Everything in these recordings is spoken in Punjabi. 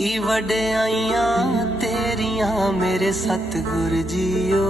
ਕੀ ਵਡਿਆਈਆਂ ਤੇਰੀਆਂ, ਮੇਰੇ ਸਤਿਗੁਰ ਜੀਓ।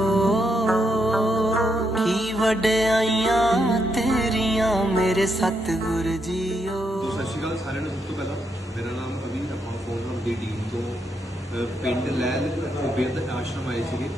ਕੀ ਵਡਿਆਈਆਂ ਤੇਰੀਆਂ, ਮੇਰੇ ਸਤਿਗੁਰ ਜੀਓ। ਸਤਿ ਸ਼੍ਰੀ ਅਕਾਲ ਸਾਰਿਆਂ ਨੂੰ। ਸਭ ਤੋਂ ਪਹਿਲਾਂ ਮੇਰਾ ਨਾਮ ਅਵੀ, ਆਪਾਂ ਫੋਨ ਹਮ ਦੀ ਟੀਮ ਤੋਂ ਪਿੰਡ ਲੈਲ ਬੇਦ ਆਸ਼ਰਮ ਆਏ ਸੀਗੇ।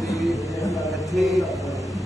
ਤੇ ਇੱਥੇ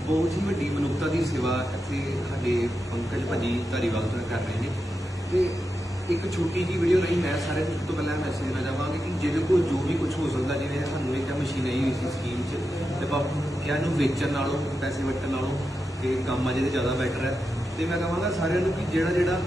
ਬਹੁਤ ਹੀ ਵੱਡੀ ਮਨੁੱਖਤਾ ਦੀ ਸੇਵਾ ਇੱਥੇ ਸਾਡੇ ਪੰਕਜ ਭਾਜੀ ਧਾਰੀਵਾਲ ਤੋਂ ਕਰ ਰਹੇ ਨੇ। ਤੇ ਇੱਕ ਛੋਟੀ ਜੀ ਵੀਡੀਓ ਰਹੀ ਮੈਂ ਸਾਰਿਆਂ ਨੂੰ ਸਭ ਤੋਂ ਪਹਿਲਾਂ ਮੈਸੇਜ ਦੇਣਾ ਚਾਹਾਂਗਾ ਕਿ ਜਿਹਦੇ ਕੋਲ ਜੋ ਵੀ ਕੁਝ ਹੋ ਸਕਦਾ, ਜਿਵੇਂ ਸਾਨੂੰ ਇੱਕ ਮਸ਼ੀਨ ਹੋਈ ਸੀ ਸਕੀਮ 'ਚ, ਤੇ ਆਪਾਂ ਕਿਹਾ ਨੂੰ ਵੇਚਣ ਨਾਲੋਂ, ਪੈਸੇ ਵਟਣ ਨਾਲੋਂ ਇਹ ਕੰਮ ਆ ਤੇ ਜ਼ਿਆਦਾ ਬੈਟਰ ਹੈ। ਤੇ ਮੈਂ ਕਹਾਂਗਾ ਸਾਰਿਆਂ ਨੂੰ ਕਿ ਜਿਹੜਾ ਜਿਹੜਾ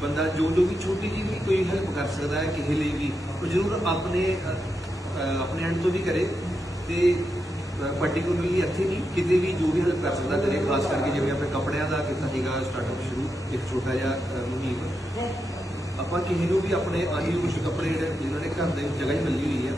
ਬੰਦਾ ਜੋ ਜੋ ਵੀ ਛੋਟੀ ਜਿਹੀ ਵੀ ਕੋਈ ਹੈਲਪ ਕਰ ਸਕਦਾ ਹੈ ਕਿਸੇ ਲਈ ਵੀ, ਉਹ ਜ਼ਰੂਰ ਆਪਣੇ ਆਪਣੇ ਐਂਡ ਤੋਂ ਵੀ ਕਰੇ ਤੇ ਪਾਰਟਿਕੂਲਰਲੀ ਇੱਥੇ ਵੀ ਕਿਤੇ ਵੀ ਜੋ ਵੀ ਹੈਲਪ ਕਰ ਸਕਦਾ ਕਰੇ, ਖਾਸ ਕਰਕੇ ਜਿਵੇਂ ਆਪਣੇ ਕੱਪੜਿਆਂ ਦਾ ਕੀਤਾ ਸੀਗਾ ਸਟਾਰਟਅਪ ਸ਼ੁਰੂ, ਇੱਕ ਛੋਟਾ ਜਿਹਾ ਮੁਹਿੰਮ। ਆਪਾਂ ਕਿਸੇ ਨੂੰ ਵੀ ਆਪਣੇ ਆਹੀ ਕੁਝ ਕੱਪੜੇ ਜਿਹੜੇ ਜਿਨ੍ਹਾਂ ਨੇ ਘਰ ਦੇ ਜਗ੍ਹਾ ਹੀ ਮਿਲੀ ਹੋਈ ਹੈ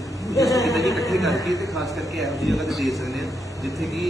ਕਿਤੇ ਵੀ ਇਕੱਠੇ ਕਰਕੇ ਤੇ ਖਾਸ ਕਰਕੇ ਇਹੋ ਜਿਹੀ ਜਗ੍ਹਾ ਤੇ ਦੇ ਸਕਦੇ ਆ, ਜਿੱਥੇ ਕਿ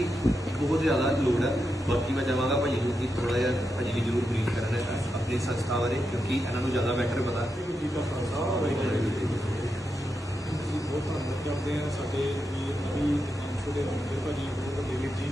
ਬਹੁਤ ਜ਼ਿਆਦਾ ਲੋੜ ਹੈ ਬਾਕੀ ਮੈਂ ਚਾਹਾਂਗਾ ਭਾਜੀ ਨੂੰ ਕਿ ਥੋੜਾ ਜਿਹਾ ਭਾਜੀ ਵੀ ਜ਼ਰੂਰ ਬਰੀਫ ਕਰਨ ਆਪਣੀ ਸੰਸਥਾ ਬਾਰੇ ਕਿਉਂਕਿ ਇਹਨਾਂ ਨੂੰ ਜ਼ਿਆਦਾ ਬੈਟਰ ਪਤਾ। ਜੀ ਦਾ ਖਾਲਸਾ ਬਹੁਤ ਧੰਨਵਾਦ ਕਰਦੇ ਆ ਸਾਡੇ ਵੀਰ ਨਵੀ ਕਾਂਸੋ ਦੇ ਮੰਦਰ ਭਾਜੀ, ਬਹੁਤ ਜੀ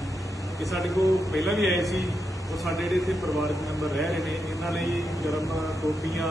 ਇਹ ਸਾਡੇ ਕੋਲ ਪਹਿਲਾਂ ਵੀ ਆਏ ਸੀ ਉਹ ਸਾਡੇ ਜਿਹੜੇ ਇੱਥੇ ਪਰਿਵਾਰਕ ਮੈਂਬਰ ਰਹਿ ਰਹੇ ਨੇ, ਇਹਨਾਂ ਲਈ ਗਰਮ ਟੋਪੀਆਂ,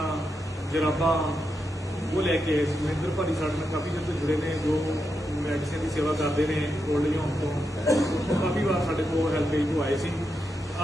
ਜਰਾਬਾਂ, ਉਹ ਲੈ ਕੇ ਆਏ ਸੀ। ਮਹਿੰਦਰ ਭਾਜੀ ਸਾਡੇ ਨਾਲ ਕਾਫੀ ਚਿਰ ਤੋਂ ਜੁੜੇ ਨੇ, ਜੋ ਮੈਡੀਸਨ ਦੀ ਸੇਵਾ ਕਰਦੇ ਨੇ 올ਡ ਹੋਮ ਤੋਂ। ਉਹ ਕਾਫੀ ਵਾਰ ਸਾਡੇ ਕੋਲ ਹੈਲਪੇਜ ਤੋਂ ਆਏ ਸੀ।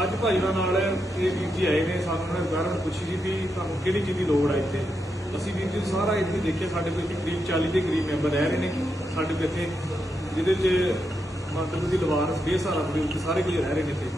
ਅੱਜ ਭਾਈ ਦਾ ਨਾਲ ਇਹ ਵੀਰ ਜੀ ਆਏ ਨੇ, ਸਾਨੂੰ ਉਹਨਾਂ ਨੇ ਗਾਰਡ ਪੁੱਛੀ ਸੀ ਵੀ ਤੁਹਾਨੂੰ ਕਿਹੜੀ ਚੀਜ਼ ਦੀ ਲੋੜ ਆ ਇੱਥੇ? ਅਸੀਂ ਵੀਰ ਜੀ ਸਾਰਾ ਇੱਥੇ ਦੇਖਿਆ, ਸਾਡੇ ਕੋਲ ਇੱਥੇ ਕਰੀਬ 40 ਦੇ ਕਰੀਬ ਮੈਂਬਰ ਰਹਿ ਰਹੇ ਨੇ। ਸਾਡੇ ਕੋਲ ਇੱਥੇ ਜਿਹਦੇ 'ਚ ਮਤਲਬ ਦੀ ਲਵਾਰਸ ਬੇਸਹਾਰਾ ਬਜ਼ੁਰਗ ਸਾਰੇ ਕੋਈ ਰਹਿ ਰਹੇ ਨੇ ਇੱਥੇ।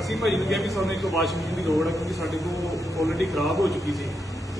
ਅਸੀਂ ਭਾਈ ਨੂੰ ਕਿਹਾ ਵੀ ਸਾਨੂੰ ਇੱਕ ਵਾਸ਼ਿੰਗ ਮਸ਼ੀਨ ਦੀ ਲੋੜ ਹੈ ਕਿਉਂਕਿ ਸਾਡੇ ਕੋਲ ਆਲਰੇਡੀ ਖਰਾਬ ਹੋ ਚੁੱਕੀ ਸੀ।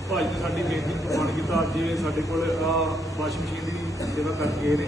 ਭਾਈ ਨੇ ਸਾਡੀ ਬੇਨਤੀ ਨੂੰ ਕੀਤਾ, ਅੱਜ ਸਾਡੇ ਕੋਲ ਆ ਵਾਸ਼ਿੰਗ ਮਸ਼ੀਨ ਦੀ ਸੇਵਾ ਕਰਕੇ ਗਏ ਨੇ।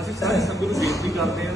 ਅਸੀਂ ਸਾਰੇ ਸੰਗਤ ਨੂੰ ਬੇਨਤੀ ਕਰਦੇ ਹਾਂ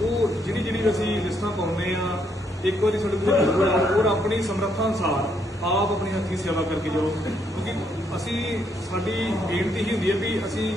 ਉਹ ਜਿਹੜੀ ਜਿਹੜੀ ਅਸੀਂ ਲਿਸਟਾਂ ਪਾਉਂਦੇ ਆ, ਇੱਕ ਵਾਰੀ ਸਾਡੇ ਕੋਲ ਜ਼ਰੂਰ ਆਓ, ਔਰ ਆਪਣੀ ਸਮਰੱਥਾ ਅਨੁਸਾਰ ਆਪ ਆਪਣੀ ਹੱਥੀਂ ਸੇਵਾ ਕਰਕੇ ਜਾਓ। ਕਿਉਂਕਿ ਅਸੀਂ, ਸਾਡੀ ਬੇਨਤੀ ਹੀ ਹੁੰਦੀ ਹੈ ਵੀ ਅਸੀਂ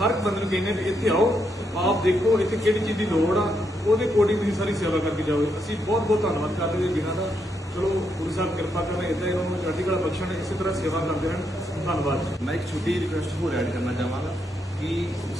ਹਰ ਇੱਕ ਬੰਦੇ ਨੂੰ ਕਹਿੰਦੇ ਵੀ ਇੱਥੇ ਆਓ ਆਪ ਦੇਖੋ ਇੱਥੇ ਕਿਹੜੀ ਚੀਜ਼ ਦੀ ਲੋੜ ਆ, ਉਹਦੇ ਅਕੋਰਡਿੰਗ ਤੁਸੀਂ ਸਾਰੀ ਸੇਵਾ ਕਰਕੇ ਜਾਓ ਅਸੀਂ ਬਹੁਤ ਬਹੁਤ ਧੰਨਵਾਦ ਕਰਦੇ ਹਾਂ ਜਿਨ੍ਹਾਂ ਦਾ, ਚਲੋ, ਗੁਰੂ ਸਾਹਿਬ ਕਿਰਪਾ ਕਰਨ ਇਦਾਂ ਹੀ ਨੂੰ ਚੜ੍ਹਦੀ ਕਲਾ ਬਖਸ਼ਣ, ਇਸੇ ਤਰ੍ਹਾਂ ਸੇਵਾ ਕਰਦੇ ਰਹਿਣ। ਧੰਨਵਾਦ ਮੈਂ ਇੱਕ ਛੋਟੀ ਰਿਕੁਐਸਟ ਹੋਰ ਐਡ ਕਰਨਾ ਚਾਹਾਂਗਾ ਕਿ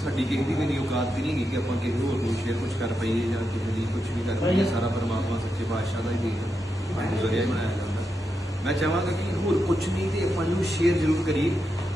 ਸਾਡੀ ਕਿਸੇ ਦੀ ਵੀ ਨਹੀਂ, ਔਕਾਤ ਦੀ ਨਹੀਂ ਹੈਗੀ ਕਿ ਆਪਾਂ ਕਿਸੇ ਹੋਰ ਨੂੰ ਸ਼ੇਅਰ ਕੁਝ ਕਰ ਪਾਈਏ ਜਾਂ ਕਿਸੇ ਦੀ ਕੁਝ ਵੀ ਕਰ ਪਾਈਏ। ਸਾਰਾ ਪਰਮਾਤਮਾ ਸੱਚੇ ਪਾਤਸ਼ਾਹ ਦਾ ਹੀ ਦੇਣ, ਸਾਨੂੰ ਜ਼ਰੀਆ ਹੀ ਬਣਾਇਆ ਜਾਂਦਾ। ਮੈਂ ਚਾਹਾਂਗਾ ਕਿ ਹੋਰ ਕੁਝ ਨਹੀਂ ਤੇ ਆਪਾਂ ਨੂੰ ਸ਼ੇਅਰ ਜ਼ਰੂਰ ਕਰੀਏ,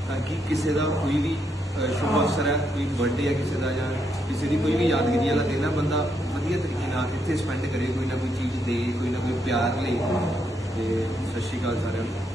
ਤਾਂ ਕਿ ਕਿਸੇ ਦਾ ਕੋਈ ਵੀ ਸ਼ੁਭ ਅਵਸਰ ਹੈ, ਕੋਈ ਬਰਥਡੇ ਹੈ ਕਿਸੇ ਦਾ ਜਾਂ ਕਿਸੇ ਦੀ ਕੋਈ ਵੀ ਯਾਦਗਿਰੀ ਵਾਲਾ ਦਿਨ ਹੈ ਬੰਦਾ ਵਧੀਆ ਤਰੀਕੇ ਨਾਲ ਇੱਥੇ ਸਪੈਂਡ ਕਰੇ, ਕੋਈ ਨਾ ਕੋਈ ਚੀਜ਼ ਦੇ, ਕੋਈ ਨਾ ਕੋਈ ਪਿਆਰ ਲੇ ਤੇ ਸਤਿ ਸ਼੍ਰੀ ਅਕਾਲ ਸਾਰਿਆਂ ਨੂੰ।